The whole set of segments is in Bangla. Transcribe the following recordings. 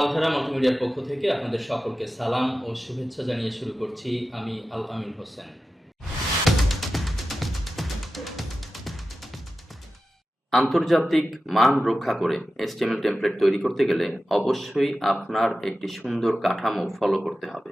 আলহারা মাল্টিমিডিয়ার পক্ষ থেকে আপনাদের সকলকে সালাম ও শুভেচ্ছা জানিয়ে শুরু করছি আমি আল আমিন হোসেন। আন্তর্জাতিক মান রক্ষা করে এসটিএমএল টেমপ্লেট তৈরি করতে গেলে অবশ্যই আপনার একটি সুন্দর কাঠামো ফলো করতে হবে।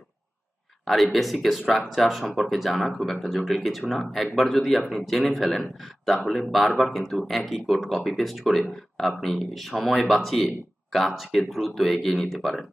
আর এই বেসিক স্ট্রাকচার সম্পর্কে জানা খুব একটা জটিল কিছু না। একবার যদি আপনি জেনে ফেলেন, তাহলে বারবার কিন্তু একই কোড কপি পেস্ট করে আপনি সময় বাঁচিয়ে কাজকে দ্রুত এগিয়ে নিতে পারেন।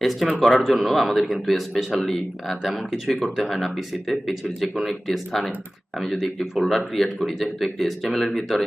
এস্টিমেল করার জন্য আমাদের কিন্তু স্পেশালি তেমন কিছুই করতে হয় না পিসিতে পিসির যে কোনো একটি স্থানে আমি যদি একটি ফোল্ডার ক্রিয়েট করি, যেহেতু একটি এস্টিমেল এর ভিতরে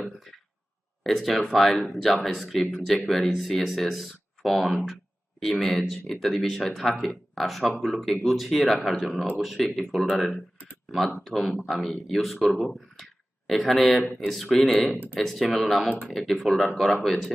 HTML file JavaScript jQuery CSS font image ইত্যাদি বিষয় থাকে, আর সবগুলোকে গুছিয়ে রাখার জন্য অবশ্যই একটি ফোল্ডারের মাধ্যম আমি ইউজ করব। এখানে স্ক্রিনে এসটিএমএল নামক একটি ফোল্ডার করা হয়েছে।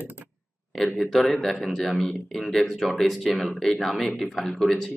এর ভিতরে দেখেন যে আমি ইন্ডেক্স ডট এসটিএমএল এই নামে একটি ফাইল করেছি।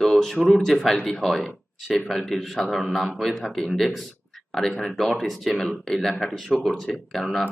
তো শুরুর যে ফাইলটি হয়, সেই ফাইলটির সাধারণ নাম হয়ে থাকে ইন্ডেক্স আর এখানে ডট এসটিএমএল এই লেখাটি শো করছে, কেননা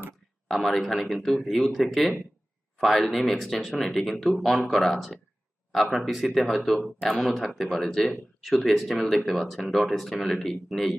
আমার এখানে কিন্তু ভিউ থেকে ফাইল নেম এক্সটেনশন এটি কিন্তু অন করা আছে। আপনার পিসিতে হয়তো এমনও থাকতে পারে যে শুধু এসটিএমএল দেখতে পাচ্ছেন ডট এসটিএমএল এটি নেই।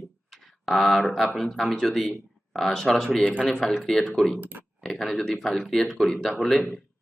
আর আপনি, আমি যদি সরাসরি এখানে ফাইল ক্রিয়েট করি এখানে যদি ফাইল ক্রিয়েট করি, তাহলে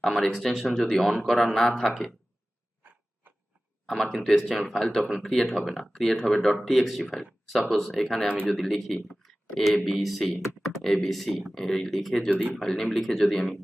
আমার এক্সটেনশন যদি অন করা না থাকে, আমার কিন্তু এসটিএমএল ফাইল তখন ক্রিয়েট হবে না। ক্রিয়েট হবে ডট টিএক্সটি ফাইল সাপোজ এখানে আমি যদি লিখি A B C A B C এই লিখে যদি ফাইল নেম লিখে যদি আমি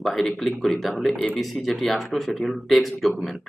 বাইরে ক্লিক করি, তাহলে এবিসি যেটি আসলো, সেটি হলো টেক্সট ডকুমেন্ট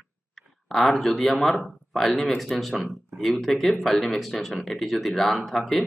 আর যদি আমার ফাইল নেম এক্সটেনশন ভিউ থেকে ফাইল নেম এক্সটেনশন এটি যদি রান থাকে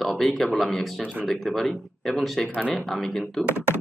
তবেই কেবল আমি এক্সটেনশন দেখতে পারি এবং সেখানে আমি কিন্তু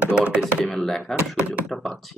ডট এসটিএমএল লেখার সুযোগটা পাচ্ছি।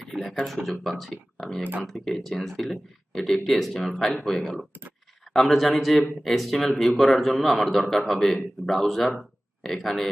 এটি লেখার সুযোগ পাচ্ছি। আমি এখান থেকে চেঞ্জ দিলে এটি একটি এসটিএমএল ফাইল হয়ে গেল। আমরা জানি যে এসটিএমএল ভিউ করার জন্য আমার দরকার হবে ব্রাউজার এখানে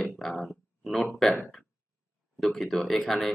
নোটপ্যাড দুঃখিত, এখানে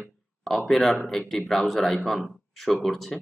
অপেরার একটি ব্রাউজার আইকন শো করছে।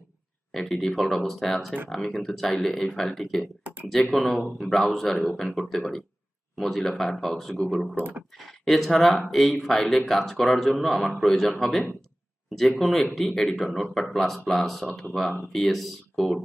এটি ডিফল্ট অবস্থায় আছে। আমি কিন্তু চাইলে এই ফাইলটিকে যে কোনো ব্রাউজারে ওপেন করতে পারি। মজিলা ফায়ারফক্স গুগল ক্রোম এছাড়া এই ফাইলে কাজ করার জন্য আমার প্রয়োজন হবে যে কোনো একটি এডিটর নোটপ্যাড প্লাস প্লাস অথবা ভিএস কোড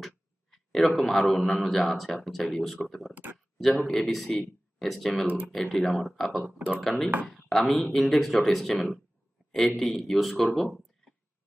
এরকম আরও অন্যান্য যা আছে আপনি চাইলে ইউজ করতে পারেন। যাই হোক এবিসি এসটিএমএল এটির আমার আপাতত দরকার নেই। আমি ইন্ডেক্স ডট এসটিএমএল এটি ইউজ করব।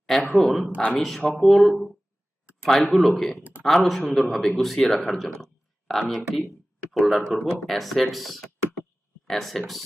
এখন আমি সকল ফাইলগুলোকে আরও সুন্দরভাবে গুছিয়ে রাখার জন্য আমি একটি ফোল্ডার করব অ্যাসেটস অ্যাসেটস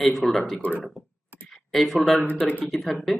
এই ফোল্ডারটি করে নেব। এই ফোল্ডারের ভিতরে কি কি থাকবে?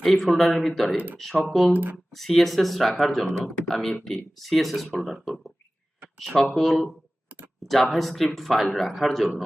এই ফোল্ডারের ভিতরে সকল সিএসএস রাখার জন্য আমি একটি সিএসএস ফোল্ডার করব। সকল জাভাস্ক্রিপ্ট ফাইল রাখার জন্য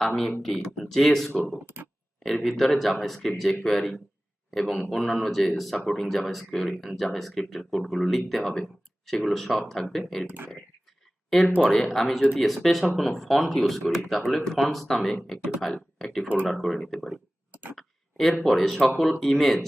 আমি একটি জেএস করব। এর ভিতরে জাভাস্ক্রিপ্ট যে কোয়ারি এবং অন্যান্য যে সাপোর্টিং জাভাস্ক্রিপ্ট জাভাস্ক্রিপ্টের কোডগুলো লিখতে হবে, সেগুলো সব থাকবে এর ভিতরে। এরপরে আমি যদি স্পেশাল কোনো ফন্ট ইউজ করি, তাহলে ফন্টস নামে একটি ফাইল একটি ফোল্ডার করে নিতে পারি। এরপরে সকল ইমেজ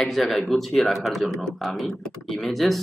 এক জায়গায় গুছিয়ে রাখার জন্য আমি ইমেজেস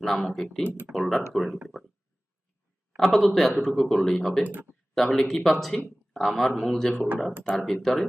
নামক একটি ফোল্ডার করে নিতে পারি। আপাতত এতটুকু করলেই হবে। তাহলে কি পাচ্ছি? আমার মূল যে ফোল্ডার তার ভিতরে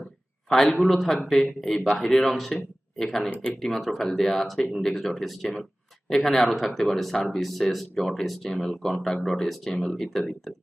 ফাইলগুলো থাকবে এই বাহিরের অংশে। এখানে একটি মাত্র ফাইল দেওয়া আছে ইন্ডেক্স ডট এসটিএমএল এখানে আরও থাকতে পারে services dot HTML contact dot HTML ইত্যাদি ইত্যাদি।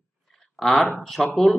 আর সকল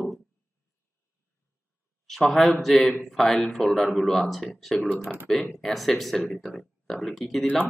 সহায়ক যে ফাইল ফোল্ডারগুলো আছে, সেগুলো থাকবে অ্যাসেটস এর ভিতরে। তাহলে কি কি দিলাম?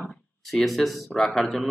সিএসএস রাখার জন্য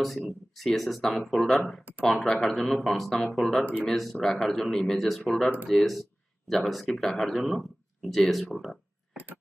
সিএসএস নামক ফোল্ডার ফন্ট রাখার জন্য ফন্টস নামক ফোল্ডার ইমেজ রাখার জন্য ইমেজেস ফোল্ডার জেএস জাভাস্ক্রিপ্ট রাখার জন্য জেএস ফোল্ডার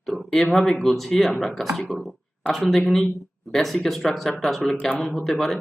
তো এভাবে গুছিয়ে আমরা কাজটি করব। আসুন দেখে নিই বেসিক স্ট্রাকচারটা আসলে কেমন হতে পারে।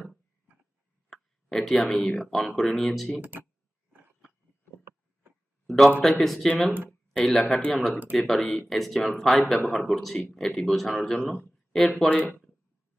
এটি আমি অন করে নিয়েছি। ডক টাইপ এসটিএমএল এই লেখাটি আমরা দিতে পারি এসটিএমএল ফাইভ ব্যবহার করছি এটি বোঝানোর জন্য। এরপরে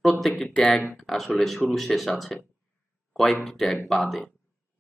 প্রত্যেকটি ট্যাগ আসলে শুরু শেষ আছে, কয়েকটি ট্যাগ বাদে,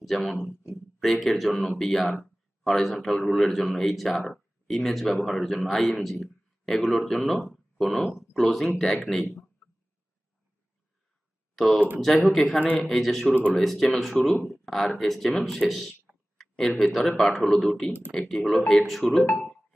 যেমন ব্রেকের জন্য বিআর হরাইজন্টাল রুলের জন্য এইচআর ইমেজ ব্যবহারের জন্য আইএমজি এগুলোর জন্য কোনো ক্লোজিং ট্যাগ নেই। তো যাই হোক, এখানে এই যে শুরু হলো এসটিএমএল শুরু আর এসটিএমএল শেষ। এর ভেতরে পার্ট হলো দুটি, একটি হলো হেড শুরু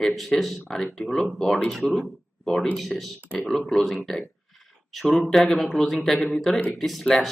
হেড শেষ, আর একটি হলো বডি শুরু বডি শেষ। এই হলো ক্লোজিং ট্যাগ শুরুর ট্যাগ এবং ক্লোজিং ট্যাগের ভিতরে একটি স্ল্যাশ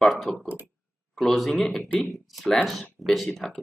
পার্থক্য। ক্লোজিং এ একটি স্ল্যাশ বেশি থাকে।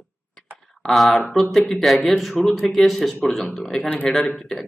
আর প্রত্যেকটি ট্যাগের শুরু থেকে শেষ পর্যন্ত, এখানে হেডার একটি ট্যাগ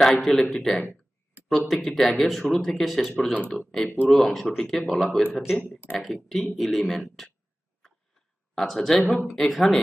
টাইটেল একটি ট্যাগ প্রত্যেকটি ট্যাগের শুরু থেকে শেষ পর্যন্ত এই পুরো অংশটিকে বলা হয়ে থাকে এক একটি এলিমেন্ট আচ্ছা যাই হোক, এখানে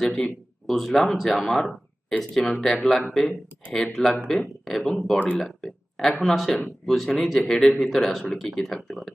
যেটি বুঝলাম যে আমার এসটিএমএল ট্যাগ লাগবে হেড লাগবে এবং বডি লাগবে। এখন আসেন, বুঝে নিই যে হেডের ভিতরে আসলে কি কি থাকতে পারে।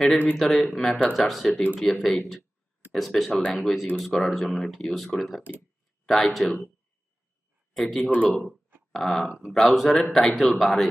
হেডের ভিতরে meta charset UTF eight special language use করার জন্য এটি ইউজ করে থাকি। টাইটেল এটি হলো ব্রাউজারের টাইটেল বারে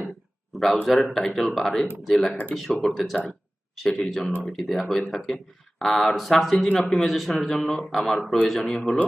ব্রাউজারের টাইটেল বারে যে লেখাটি শো করতে চাই, সেটির জন্য এটি দেয়া হয়ে থাকে। আর সার্চ ইঞ্জিন অপটিমাইজেশনের জন্য আমার প্রয়োজনীয় হলো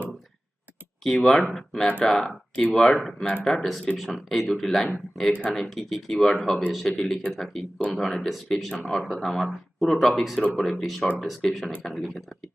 keyword meta keyword meta description এই দুটি লাইন এখানে কি কি কিওয়ার্ড হবে সেটি লিখে থাকি, কোন ধরনের ডেসক্রিপশন অর্থাৎ আমার পুরো টপিক্সের ওপর একটি শর্ট ডেসক্রিপশন এখানে লিখে থাকি।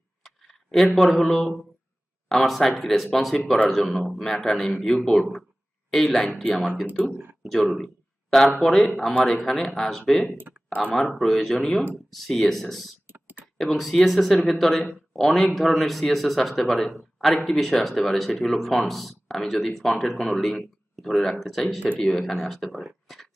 এরপরে হলো আমার সাইটকে রেসপন্সিভ করার জন্য ম্যাটা নেম ভিউ পোর্ট এই লাইনটি আমার কিন্তু জরুরি। তারপরে আমার এখানে আসবে আমার প্রয়োজনীয় সিএসএস এবং সিএসএস এর ভেতরে অনেক ধরনের সিএসএস আসতে পারে। আরেকটি বিষয় আসতে পারে, সেটি হলো ফন্টস আমি যদি ফন্টের কোনো লিঙ্ক ধরে রাখতে চাই, সেটিও এখানে আসতে পারে।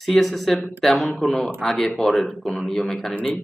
সিএসএস এর তেমন কোনো আগে পরের কোনো নিয়ম এখানে নেই।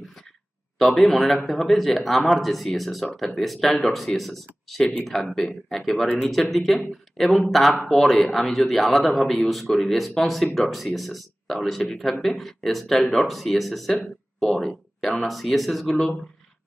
তবে মনে রাখতে হবে যে আমার যে সিএসএস অর্থাৎ স্টাইল ডট সিএসএস সেটি থাকবে একেবারে নিচের দিকে এবং তারপরে আমি যদি আলাদাভাবে ইউজ করি রেসপন্সিভ ডট সিএসএস তাহলে সেটি থাকবে স্টাইল ডট সিএসএস এর পরে। কেননা সিএসএসগুলো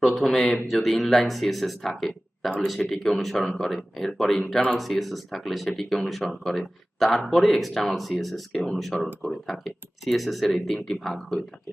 প্রথমে যদি ইনলাইন সিএসএস থাকে, তাহলে সেটিকে অনুসরণ করে। এরপরে ইন্টারনাল সিএসএস থাকলে সেটিকে অনুসরণ করে। তারপরে এক্সটার্নাল সিএসএস কে অনুসরণ করে থাকে। সিএসএস এর এই তিনটি ভাগ হয়ে থাকে।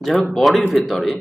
যাই হোক বডির ভেতরে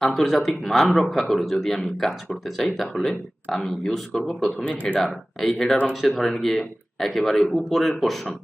আন্তর্জাতিক মান রক্ষা করে যদি আমি কাজ করতে চাই, তাহলে আমি ইউজ করব প্রথমে হেডার এই হেডার অংশে ধরেন গিয়ে একেবারে উপরের পোর্শন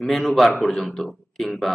মেনু বার পর্যন্ত কিংবা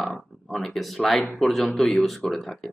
অনেকে স্লাইড পর্যন্ত ইউজ করে থাকে।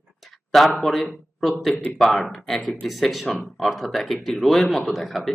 তারপরে প্রত্যেকটি পার্ট এক একটি সেকশন অর্থাৎ এক একটি রো এর মতো দেখাবে।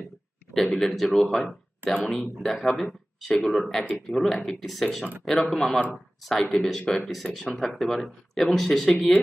টেবিলের যে রো হয়, তেমনই দেখাবে। সেগুলোর এক একটি হলো এক একটি সেকশন এরকম আমার সাইটে বেশ কয়েকটি সেকশন থাকতে পারে। এবং শেষে গিয়ে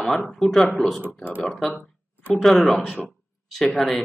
আমার ফুটার ক্লোজ করতে হবে। অর্থাৎ ফুটারের অংশ। সেখানে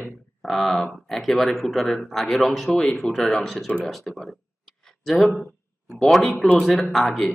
একেবারে ফুটারের আগের অংশও এই ফুটারের অংশে চলে আসতে পারে। যাই হোক বডি ক্লোজের আগে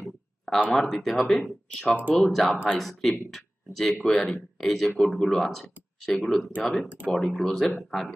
আমার দিতে হবে সকল জাভা স্ক্রিপ্ট যে কোয়ারি এই যে কোডগুলো আছে, সেগুলো দিতে হবে বডি ক্লোজের আগে।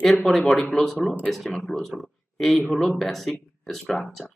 এরপরে বডি ক্লোজ হলো এস্টিমেল ক্লোজ হলো। এই হলো বেসিক স্ট্রাকচার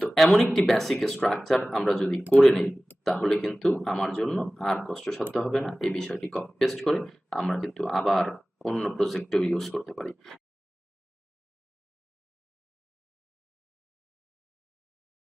তো এমন একটি বেসিক স্ট্রাকচার আমরা যদি করে নেই, তাহলে কিন্তু আমার জন্য আর কষ্টসাধ্য হবে না। এই বিষয়টি কপি পেস্ট করে আমরা কিন্তু আবার অন্য প্রজেক্টেও ইউজ করতে পারি।